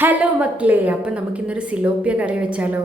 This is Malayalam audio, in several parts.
ഹലോ മക്കളെ. അപ്പം നമുക്കിന്നൊരു സിലോപ്പിയ കറി വെച്ചാലോ?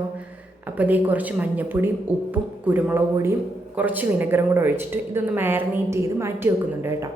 അപ്പോൾ അതേ കുറച്ച് മഞ്ഞപ്പൊടിയും ഉപ്പും കുരുമുളക് പൊടിയും കുറച്ച് വിനെഗറും കൂടെ ഒഴിച്ചിട്ട് ഇതൊന്ന് മാരിനേറ്റ് ചെയ്ത് മാറ്റി വെക്കുന്നുണ്ട് കേട്ടോ.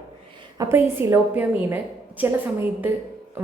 അപ്പോൾ ഈ സിലോപ്പിയ മീൻ ചില സമയത്ത്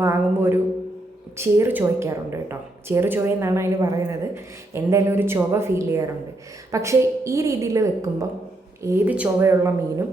വാങ്ങുമ്പോൾ ഒരു ചേറ് ചോദിക്കാറുണ്ട് കേട്ടോ. ചേറ് ചോയ എന്നാണ് അതിന് പറയുന്നത്. എന്തായാലും ഒരു ചൊവ ഫീൽ ചെയ്യാറുണ്ട്. പക്ഷേ ഈ രീതിയിൽ വെക്കുമ്പം ഏത് ചൊവയുള്ള മീനും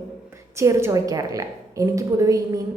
ചേറ് ചോദിക്കാറില്ല എനിക്ക് പൊതുവേ ഈ മീൻ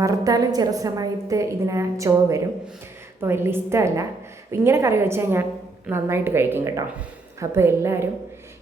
വറുത്താലും ചില സമയത്ത് ഇതിന് ചുവ വരും. അപ്പോൾ വലിയ ഇഷ്ടമല്ല. ഇങ്ങനെ കറി വെച്ചാൽ ഞാൻ നന്നായിട്ട് കഴിക്കും കേട്ടോ. അപ്പോൾ എല്ലാവരും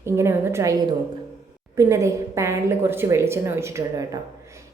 ഇങ്ങനെ ഒന്ന് ട്രൈ ചെയ്ത് നോക്കുക പിന്നെ അതെ പാനിൽ കുറച്ച് വെളിച്ചെണ്ണ ഒഴിച്ചിട്ടുണ്ട് കേട്ടോ.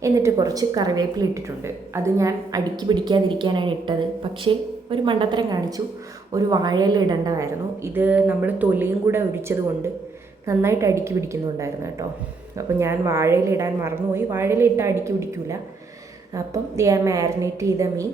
എന്നിട്ട് കുറച്ച് കറിവേപ്പില ഇട്ടിട്ടുണ്ട്. അത് ഞാൻ അടുക്കി പിടിക്കാതിരിക്കാനാണ് ഇട്ടത്. പക്ഷേ ഒരു മണ്ടത്തരം കാണിച്ചു. ഒരു വാഴയില ഇടേണ്ടതായിരുന്നു. ഇത് നമ്മൾ തൊലിയും കൂടെ ഒഴിച്ചത് കൊണ്ട് നന്നായിട്ട് അടുക്കി പിടിക്കുന്നുണ്ടായിരുന്നു കേട്ടോ. അപ്പോൾ ഞാൻ വാഴയില ഇടാൻ മറന്നുപോയി. വാഴയില ഇട്ടാൽ അടുക്കി പിടിക്കില്ല അപ്പം ഞാൻ മാരിനേറ്റ് ചെയ്ത മീൻ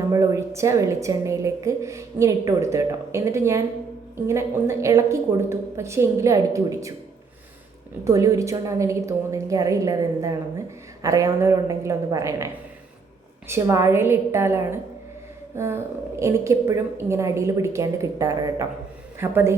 നമ്മൾ ഒഴിച്ച വെളിച്ചെണ്ണയിലേക്ക് ഇങ്ങനെ ഇട്ട് കൊടുത്തു കേട്ടോ. എന്നിട്ട് ഞാൻ ഇങ്ങനെ ഒന്ന് ഇളക്കി കൊടുത്തു. പക്ഷേ എങ്കിലും അടുക്കി പിടിച്ചു. തൊലി ഉരിച്ചുകൊണ്ടാണെന്ന് എനിക്ക് തോന്നുന്നു. എനിക്കറിയില്ല അത് എന്താണെന്ന് അറിയാവുന്നവരുണ്ടെങ്കിൽ ഒന്ന് പറയണേ. പക്ഷെ വാഴയിൽ ഇട്ടാലാണ് എനിക്കെപ്പോഴും ഇങ്ങനെ അടിയിൽ പിടിക്കാണ്ട് കിട്ടാറ് കേട്ടോ. അപ്പോൾ അതേ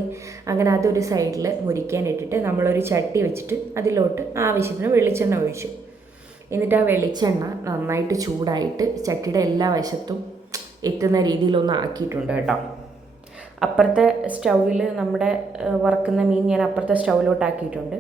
അങ്ങനെ അതൊരു സൈഡിൽ മുരിക്കാൻ ഇട്ടിട്ട് നമ്മളൊരു ചട്ടി വെച്ചിട്ട് അതിലോട്ട് ആവശ്യത്തിന് വെളിച്ചെണ്ണ ഒഴിച്ചു. എന്നിട്ട് ആ വെളിച്ചെണ്ണ നന്നായിട്ട് ചൂടായിട്ട് ചട്ടിയുടെ എല്ലാ വശത്തും എത്തുന്ന രീതിയിലൊന്ന് ആക്കിയിട്ടുണ്ട് കേട്ടോ. അപ്പുറത്തെ സ്റ്റൗവിൽ നമ്മുടെ വറക്കുന്ന മീൻ ഞാൻ അപ്പുറത്തെ സ്റ്റൗവിലോട്ട് ആക്കിയിട്ടുണ്ട്.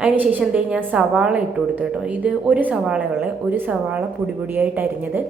അതിനുശേഷം എന്തേ ഞാൻ സവാള ഇട്ട് കൊടുത്തു കേട്ടോ. ഇത് ഒരു സവാളയുള്ള ഒരു സവാള പൊടി പൊടിയായിട്ട് അരിഞ്ഞത്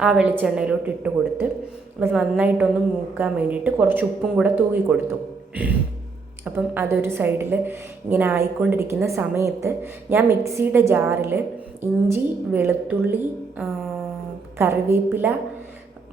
ആ വെളിച്ചെണ്ണയിലോട്ട് ഇട്ട് കൊടുത്ത് നന്നായിട്ടൊന്ന് മൂക്കാൻ വേണ്ടിയിട്ട് കുറച്ച് ഉപ്പും കൂടെ തൂകി കൊടുത്തു. അപ്പം അതൊരു സൈഡിൽ ഇങ്ങനെ ആയിക്കൊണ്ടിരിക്കുന്ന സമയത്ത് ഞാൻ മിക്സിയുടെ ജാറിൽ ഇഞ്ചി വെളുത്തുള്ളി കറിവേപ്പില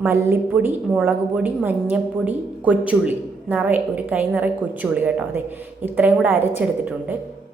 മല്ലിപ്പൊടി മുളക് പൊടി മഞ്ഞൾപ്പൊടി കൊച്ചുള്ളി. നിറയെ ഒരു കൈ നിറയെ കൊച്ചുള്ളി കേട്ടോ. അതെ ഇത്രയും കൂടെ അരച്ചെടുത്തിട്ടുണ്ട്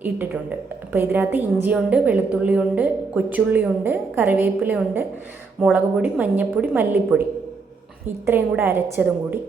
ഇട്ടിട്ടുണ്ട്. അപ്പോൾ ഇതിനകത്ത് ഇഞ്ചിയുണ്ട് വെളുത്തുള്ളിയുണ്ട് കൊച്ചുള്ളിയുണ്ട് കറിവേപ്പിലയുണ്ട് മുളക് പൊടി മഞ്ഞൾപ്പൊടി മല്ലിപ്പൊടി. ഇത്രയും കൂടെ അരച്ചതും കൂടി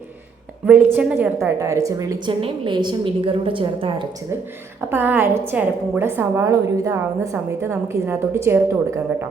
വെളിച്ചെണ്ണ ചേർത്തായിട്ട് അരച്ചത്. വെളിച്ചെണ്ണയും ലേശം വിനിഗറും കൂടെ ചേർത്ത് അരച്ചത്. അപ്പോൾ ആ അരച്ച അരപ്പും കൂടെ സവാള ഒരുവിധം ആവുന്ന സമയത്ത് നമുക്ക് ഇതിനകത്തോട്ട് ചേർത്ത് കൊടുക്കാം കേട്ടോ.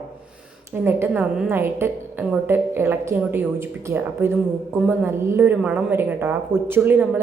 എന്നിട്ട് നന്നായിട്ട് അങ്ങോട്ട് ഇളക്കി അങ്ങോട്ട് യോജിപ്പിക്കുക. അപ്പോൾ ഇത് മൂക്കുമ്പോൾ നല്ലൊരു മണം വരും കേട്ടോ. ആ കൊച്ചുള്ളി നമ്മൾ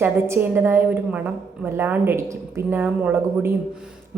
ചതച്ചതിന്റെതായ ഒരു മണം വല്ലാണ്ടടിക്കും. പിന്നെ ആ മുളക് പൊടിയും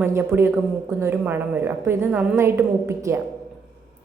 മഞ്ഞപ്പൊടിയൊക്കെ മൂക്കുന്ന ഒരു മണം വരും. അപ്പോൾ ഇത് നന്നായിട്ട് മൂപ്പിക്കുക.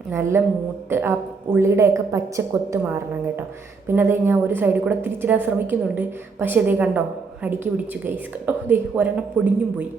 നല്ല മൂത്ത് ആ ഉള്ളിയുടെയൊക്കെ പച്ച കൊത്ത് മാറണം കേട്ടോ. പിന്നെ അതേ ഞാൻ ഒരു സൈഡിൽ കൂടെ തിരിച്ചിടാൻ ശ്രമിക്കുന്നുണ്ട്. പക്ഷേ അതേ കണ്ടോ അടുക്കി പിടിച്ചു ഗൈസ് കണ്ടോ? ഇതേ ഒരെണ്ണം പൊടിഞ്ഞും പോയി.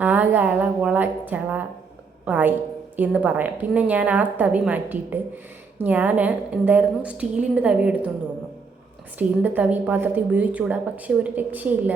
ആകെ അള കൊള ചള ആയി എന്ന് പറയാം. പിന്നെ ഞാൻ ആ തവി മാറ്റിയിട്ട് ഞാൻ എന്തായിരുന്നു സ്റ്റീലിന്റെ തവി എടുത്തുകൊണ്ട് വന്നു. സ്റ്റീലിന്റെ തവി പാത്രത്തിൽ ഉപയോഗിച്ചുകൂടാ? പക്ഷേ ഒരു രക്ഷയില്ല.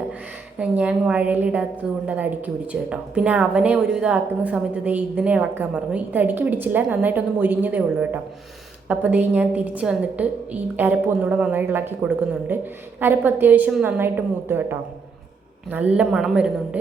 ഞാൻ വാഴയിലിടാത്തത് കൊണ്ട് അത് അടുക്കി പിടിച്ചു കേട്ടോ. പിന്നെ അവനെ ഒരുവിധം ആക്കുന്ന സമയത്ത് ദേ ഇതിനെ ഇളക്കാൻ പറഞ്ഞു. ഇത് അടുക്കി പിടിച്ചില്ല നന്നായിട്ടൊന്നും മുരിഞ്ഞതേ ഉള്ളൂ കേട്ടോ. അപ്പോൾ ദേ ഞാൻ തിരിച്ച് വന്നിട്ട് ഈ അരപ്പ് ഒന്നുകൂടെ നന്നായിട്ട് ഇളക്കി കൊടുക്കുന്നുണ്ട്. അരപ്പ് അത്യാവശ്യം നന്നായിട്ട് മൂത്ത് കേട്ടോ. നല്ല മണം വരുന്നുണ്ട്.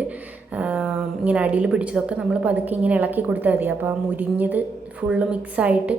ഇങ്ങനെ അടിയിൽ പിടിച്ചതൊക്കെ നമ്മൾ പതുക്കെ ഇങ്ങനെ ഇളക്കി കൊടുത്താൽ മതി. അപ്പോൾ ആ മുരിഞ്ഞത് ഫുള്ള് മിക്സായിട്ട്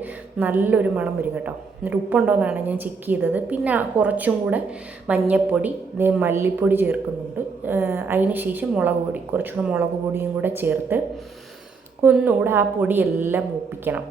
നല്ലൊരു മണം വരും കേട്ടോ. എന്നിട്ട് ഉപ്പുണ്ടോയെന്നാണ് ഞാൻ ചെക്ക് ചെയ്തത്. പിന്നെ കുറച്ചും കൂടെ മഞ്ഞൾപ്പൊടി മല്ലിപ്പൊടി ചേർക്കുന്നുണ്ട്. അതിന് ശേഷം മുളക് പൊടി കുറച്ചുകൂടെ മുളക് പൊടിയും കൂടെ ചേർത്ത് ഒന്നുകൂടെ ആ പൊടിയെല്ലാം മൂപ്പിക്കണം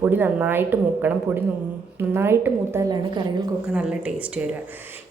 പൊടി നന്നായിട്ട് മൂക്കണം. പൊടി നന്നായിട്ട് മൂത്താലാണ് കറികൾക്കൊക്കെ നല്ല ടേസ്റ്റ് വരിക.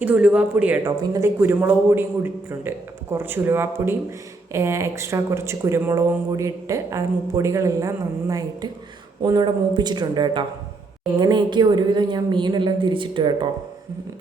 ഇത് ഉലുവാപ്പൊടി കേട്ടോ. പിന്നെ ഇത് കുരുമുളക് പൊടിയും കൂടി ഇട്ടിട്ടുണ്ട്. അപ്പോൾ കുറച്ച് ഉലുവാപ്പൊടിയും എക്സ്ട്രാ കുറച്ച് കുരുമുളകും കൂടി ഇട്ട് ആ പൊടികളെല്ലാം നന്നായിട്ട് ഒന്നുകൂടെ മൂപ്പിച്ചിട്ടുണ്ട് കേട്ടോ. എങ്ങനെയൊക്കെ ഒരുവിധം ഞാൻ മീനെല്ലാം തിരിച്ചിട്ട് കേട്ടോ.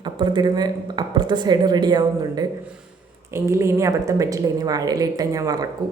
അപ്പുറത്തിരുന്ന് അപ്പുറത്തെ സൈഡ് റെഡി ആവുന്നുണ്ട്. എങ്കിൽ ഇനി അബദ്ധം പറ്റില്ല ഇനി വാഴയിലിട്ട് ഞാൻ വറക്കും.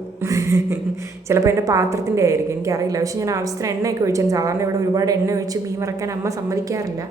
ചിലപ്പോൾ എന്റെ പാത്രത്തിന്റെ ആയിരിക്കും എനിക്കറിയില്ല. പക്ഷേ ഞാൻ ആവശ്യത്തിന് എണ്ണയൊക്കെ ഒഴിച്ചാൽ സാധാരണ ഇവിടെ ഒരുപാട് എണ്ണ ഒഴിച്ച് മീൻ വറക്കാൻ അമ്മ സമ്മതിക്കാറില്ല.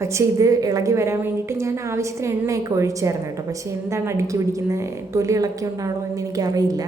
പക്ഷേ ഇത് ഇളകി വരാൻ വേണ്ടിയിട്ട് ഞാൻ ആവശ്യത്തിന് എണ്ണയൊക്കെ ഒഴിച്ചായിരുന്നു കേട്ടോ. പക്ഷേ എന്താണ് അടുക്കി പിടിക്കുന്നത്? തൊലി ഇളക്കിയുണ്ടാണോ എന്ന് എനിക്കറിയില്ല.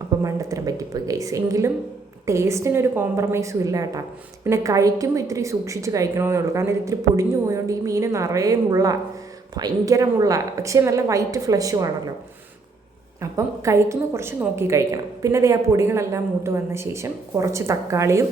അപ്പം മണ്ടത്തരം പറ്റിപ്പോയി ഗൈസ് എങ്കിലും ടേസ്റ്റിനൊരു കോംപ്രമൈസും ഇല്ല കേട്ടോ. പിന്നെ കഴിക്കുമ്പോൾ ഇത്തിരി സൂക്ഷിച്ച് കഴിക്കണമെന്നേ ഉള്ളൂ. കാരണം ഇത് ഇത്തിരി പൊടിഞ്ഞു പോയതുകൊണ്ട് ഈ മീൻ നിറയെ മുള്ള ഭയങ്കര മുള്ള പക്ഷേ നല്ല വൈറ്റ് ഫ്ലഷും ആണല്ലോ. അപ്പം കഴിക്കുമ്പോൾ കുറച്ച് നോക്കി കഴിക്കണം. പിന്നെ അതേ ആ പൊടികളെല്ലാം മൂത്ത് വന്ന ശേഷം കുറച്ച് തക്കാളിയും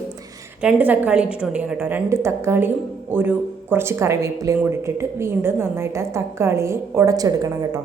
രണ്ട് തക്കാളി ഇട്ടിട്ടുണ്ട് ഞാൻ കേട്ടോ. രണ്ട് തക്കാളിയും ഒരു കുറച്ച് കറിവേപ്പിലയും കൂടി ഇട്ടിട്ട് വീണ്ടും നന്നായിട്ട് ആ തക്കാളിയെ ഉടച്ചെടുക്കണം കേട്ടോ.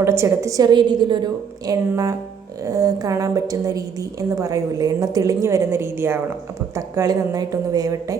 ഉടച്ചെടുത്ത് ചെറിയ രീതിയിലൊരു എണ്ണ കാണാൻ പറ്റുന്ന രീതി എന്ന് പറയൂലേ എണ്ണ തെളിഞ്ഞു വരുന്ന രീതിയാവണം അപ്പോൾ തക്കാളി നന്നായിട്ടൊന്ന് വേവട്ടെ.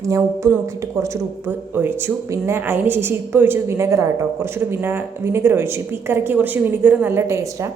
ഞാൻ ഉപ്പ് നോക്കിയിട്ട് കുറച്ചുകൂടി ഉപ്പ് ഒഴിച്ചു. പിന്നെ അതിന് ശേഷം ഇപ്പോൾ ഒഴിച്ചത് വിനെഗറാണ് കേട്ടോ കുറച്ചുകൂടി വിനാ വിനെഗർ ഒഴിച്ചു. ഇപ്പോൾ ഈ കറിക്ക് കുറച്ച് വിനെഗർ നല്ല ടേസ്റ്റാണ്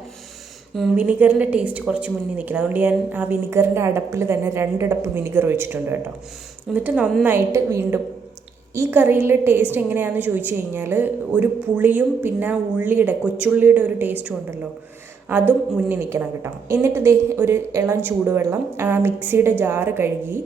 വിനിഗറിന്റെ ടേസ്റ്റ് കുറച്ച് മുന്നിൽ നിൽക്കണം. അതുകൊണ്ട് ഞാൻ ആ വിനിഗറിന്റെ അടപ്പിൽ തന്നെ രണ്ടടപ്പ് വിനിഗർ ഒഴിച്ചിട്ടുണ്ട് കേട്ടോ. എന്നിട്ട് നന്നായിട്ട് വീണ്ടും ഈ കറിയിലെ ടേസ്റ്റ് എങ്ങനെയാണെന്ന് ചോദിച്ചു കഴിഞ്ഞാൽ ഒരു പുളിയും പിന്നെ ഉള്ളിയുടെ കൊച്ചുള്ളിയുടെ ഒരു ടേസ്റ്റും ഉണ്ടല്ലോ. അതും മുന്നിൽ നിൽക്കണം കേട്ടോ. എന്നിട്ട് ദേ ഒരു ഇളം ചൂടുവെള്ളം ആ മിക്സിയുടെ ജാറ് കഴുകി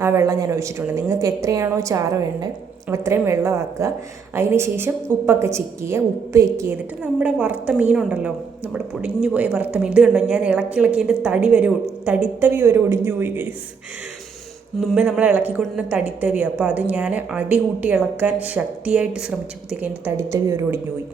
ആ വെള്ളം ഞാൻ ഒഴിച്ചിട്ടുണ്ട്. നിങ്ങൾക്ക് എത്രയാണോ ചാറ് വേണ്ടത് അത്രയും വെള്ളമാക്കുക. അതിന് ശേഷം ഉപ്പൊക്കെ ചെക്ക് ചെയ്യുക. ഉപ്പ് ചെക്ക് ചെയ്തിട്ട് നമ്മുടെ വറുത്ത മീനുണ്ടല്ലോ നമ്മുടെ പൊടിഞ്ഞു പോയ വറുത്ത മീൻ. ഇത് കണ്ടോ? ഞാൻ ഇളക്കി ഇളക്കി എന്റെ തടി വരെ തടിത്തവി വരെ ഒടിഞ്ഞു പോയി ഗൈസ് മുമ്പേ നമ്മൾ ഇളക്കിക്കൊണ്ടിരുന്ന തടിത്തവി അപ്പോൾ അത് ഞാൻ അടി കൂട്ടി ഇളക്കാൻ ശക്തിയായിട്ട് ശ്രമിച്ചപ്പോഴത്തേക്ക് എന്റെ തടിത്തവി വരെ ഒടിഞ്ഞു പോയി.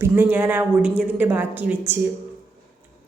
പിന്നെ ഞാൻ ആ ഒടിഞ്ഞതിന്റെ ബാക്കി വെച്ച്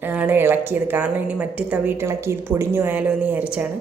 ആണ് ഇളക്കിയത്. കാരണം ഇനി മറ്റു തവിയിട്ട് ഇളക്കിയത് പൊടിഞ്ഞു പോയാലോ എന്ന് വിചാരിച്ചാണ്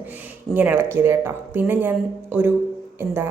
ഇങ്ങനെ ഇളക്കിയത് കേട്ടോ. പിന്നെ ഞാൻ ഒരു എന്താ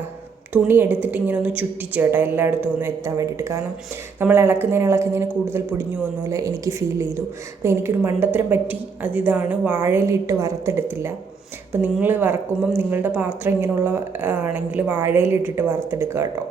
തുണി എടുത്തിട്ട് ഇങ്ങനെ ഒന്ന് ചുറ്റിച്ചു കേട്ടോ എല്ലായിടത്തും ഒന്ന് എത്താൻ വേണ്ടിയിട്ട്. കാരണം നമ്മൾ ഇളക്കുന്നതിന് ഇളക്കുന്നതിന് കൂടുതൽ പൊടിഞ്ഞു പോകുന്ന പോലെ എനിക്ക് ഫീൽ ചെയ്തു. അപ്പോൾ എനിക്കൊരു മണ്ടത്തരം പറ്റി. അതിതാണ് വാഴയിലിട്ട് വറുത്തെടുത്തില്ല. അപ്പം നിങ്ങൾ വറക്കുമ്പം നിങ്ങളുടെ പാത്രം ഇങ്ങനെയുള്ള ആണെങ്കിൽ വാഴയിലിട്ടിട്ട് വറുത്തെടുക്കുക കേട്ടോ.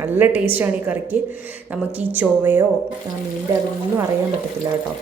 നല്ല ടേസ്റ്റാണ് ഈ കറിക്ക്. നമുക്ക് ഈ ചൊവയോ ആ മീനിന്റെ അതൊന്നും അറിയാൻ പറ്റത്തില്ല കേട്ടോ.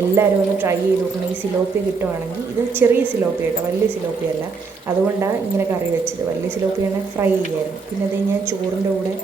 എല്ലാവരും ഒന്ന് ട്രൈ ചെയ്ത് നോക്കണം. ഈ സിലോപ്പി കിട്ടുവാണെങ്കിൽ ഇത് ചെറിയ സിലോപ്പി കേട്ടോ വലിയ സിലോപ്പി അല്ല. അതുകൊണ്ടാണ് ഇങ്ങനെ കറി വെച്ചത്. വലിയ സിലോപ്പിയാണ് ഫ്രൈ ചെയ്യായിരുന്നു. പിന്നെ അത് ഞാൻ ചോറിന്റെ കൂടെ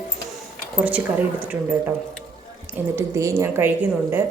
കുറച്ച് കറി എടുത്തിട്ടുണ്ട് കേട്ടോ. എന്നിട്ട് ദേ ഞാൻ കഴിക്കുന്നുണ്ട്.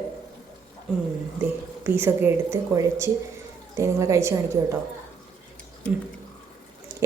ദേ പീസൊക്കെ എടുത്ത് കുഴച്ച് ദേ നിങ്ങൾ കഴിച്ച് കാണിക്കും കേട്ടോ.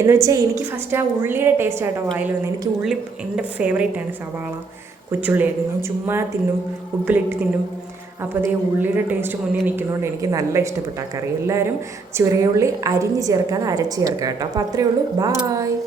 എന്ന് വെച്ചാൽ എനിക്ക് ഫസ്റ്റ് ആ ഉള്ളിയുടെ ടേസ്റ്റ് ആട്ടോ വായിൽ വന്നത് എനിക്ക് ഉള്ളി എന്റെ ഫേവറേറ്റ് ആണ് സവാള കൊച്ചുള്ളിയൊക്കെ. ഞാൻ ചുമ്മാ തിന്നും ഉപ്പിലിട്ട് തിന്നും. അപ്പോൾ അതേ ഉള്ളിയുടെ ടേസ്റ്റ് മുന്നിൽ നിൽക്കുന്നതുകൊണ്ട് എനിക്ക് നല്ല ഇഷ്ടപ്പെട്ട കറി. എല്ലാവരും ചെറിയ ഉള്ളി അരിഞ്ഞ് ചേർക്കാതെ അരച്ച് ചേർക്കുക കേട്ടോ. അപ്പോൾ അത്രയേ ഉള്ളൂ. ബായ്